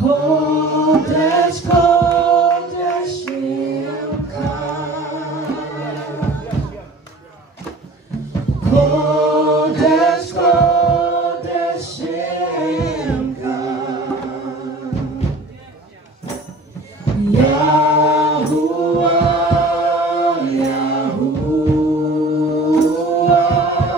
Kodesh, Kodesh,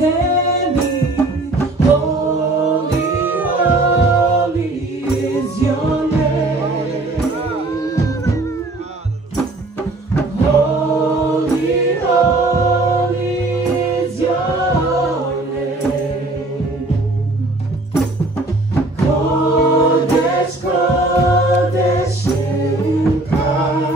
hear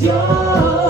your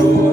Senhor.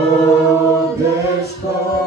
Open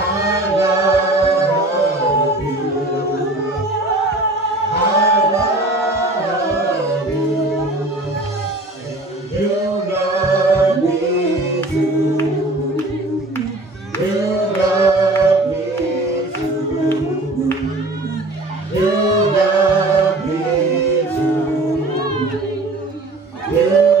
the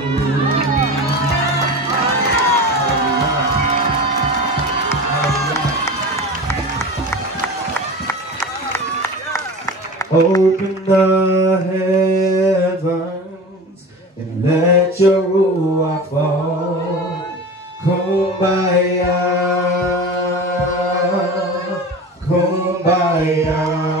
heavens.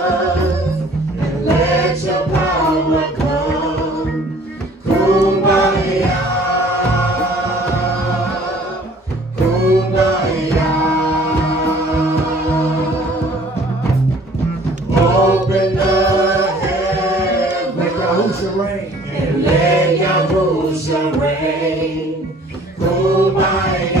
Reign. And let Yahusha reign. Kumbaya. Kumbaya.